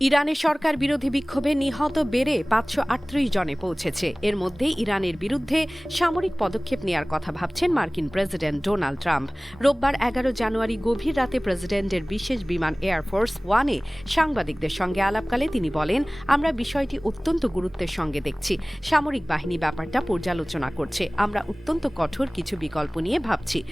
ইরানের সরকার বিরোধী বিক্ষোভে নিহত বেড়ে পাঁচশো আটত্রিশ জনে পৌঁছেছে। এর মধ্যে ইরানের বিরুদ্ধে সামরিক পদক্ষেপ নেওয়ার কথা ভাবছেন মার্কিন প্রেসিডেন্ট ডোনাল্ড ট্রাম্প। রোববার এগারো জানুয়ারি গভীর রাতে প্রেসিডেন্টের বিশেষ বিমান এয়ারফোর্স ওয়ানে সাংবাদিকদের সঙ্গে আলাপকালে তিনি বলেন, আমরা বিষয়টি অত্যন্ত গুরুত্বের সঙ্গে দেখছি। সামরিক বাহিনী ব্যাপারটা পর্যালোচনা করছে। আমরা অত্যন্ত কঠোর কিছু বিকল্প নিয়ে ভাবছি।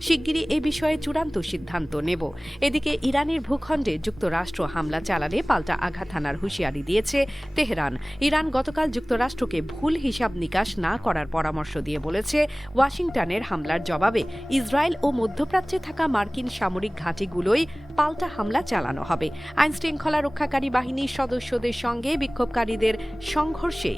শিগগিরই এ বিষয়ে চূড়ান্ত সিদ্ধান্ত নেব। এদিকে ইরানের ভূখণ্ডে যুক্তরাষ্ট্র হামলা চালালে পাল্টা আঘাত হানার হুঁশিয়ারি দিয়েছে তেহরান। ইরান গতকাল যুক্তরাষ্ট্রকে ভুল হিসাব নিকাশ না করার পরামর্শ দিয়ে বলেছে, ওয়াশিংটনের হামলার জবাবে ইসরায়েল ও মধ্যপ্রাচ্যে থাকা মার্কিন সামরিক ঘাঁটিগুলোই পাল্টা হামলা চালানো হবে। আইনশৃঙ্খলা রক্ষাকারী বাহিনীর সদস্যদের সঙ্গে বিক্ষোভকারীদের সংঘর্ষে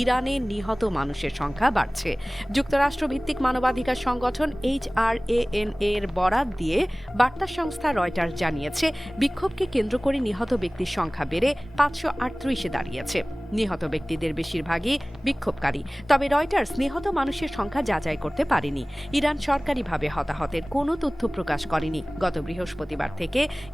ইরানে নিহত মানুষের সংখ্যা বাড়ছে। যুক্তরাষ্ট্র ভিত্তিক মানবাধিকার সংগঠন এইচ আর এন এর বরাত দিয়ে বার্তা সংস্থা রয়টার্স জানিয়েছে, বিক্ষোভকে কেন্দ্র করে নিহত ব্যক্তির সংখ্যা বেড়ে পাঁচশো আটত্রিশে দাঁড়িয়েছে। নিহত ব্যক্তিদের বেশিরভাগই বিক্ষোভকারী। তবে রয়টার্স নিহত মানুষের সংখ্যা যাচাই করতে পারেনি। ইরান সরকারিভাবে হতাহতের কোনো তথ্য প্রকাশ করেনি। গত বৃহস্পতিবার থেকে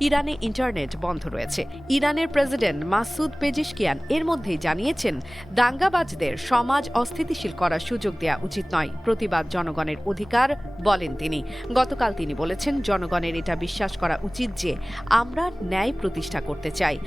ইরানে ইন্টারনেট বন্ধ রয়েছে। ইরানের প্রেসিডেন্ট মাসুদ পেজিশকিয়ান এর মধ্যেই জানিয়েছেন, দাঙ্গাবাজদের সমাজ অস্থিতিশীল করার সুযোগ দেওয়া উচিত নয়। প্রতিবাদ জনগণের অধিকার, বলেন তিনি। গতকাল তিনি বলেছেন, জনগণের এটা বিশ্বাস করা উচিত যে আমরা ন্যায় প্রতিষ্ঠা করতে চাই।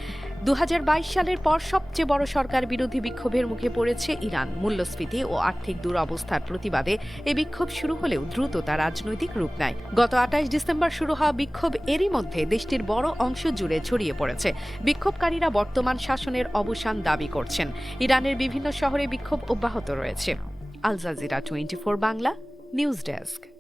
দুহাজার বাইশ সালের পর সবচেয়ে বড় সরকার বিরোধী বিক্ষোভের মুখে পড়েছে ইরান। মূল্যস্ফীতি ও আর্থিক দুরবস্থার প্রতিবাদে এই বিক্ষোভ শুরু হলেও দ্রুত তা রাজনৈতিক রূপ নেয়। গত আঠাশ ডিসেম্বর শুরু হওয়া বিক্ষোভ এরই মধ্যে দেশটির বড় অংশ জুড়ে ছড়িয়ে পড়েছে। বিক্ষোভকারীরা বর্তমান শাসনের অবসান দাবি করছেন। ইরানের বিভিন্ন শহরে বিক্ষোভ অব্যাহত রয়েছে। Al Jazeera twenty Bangla, news desk.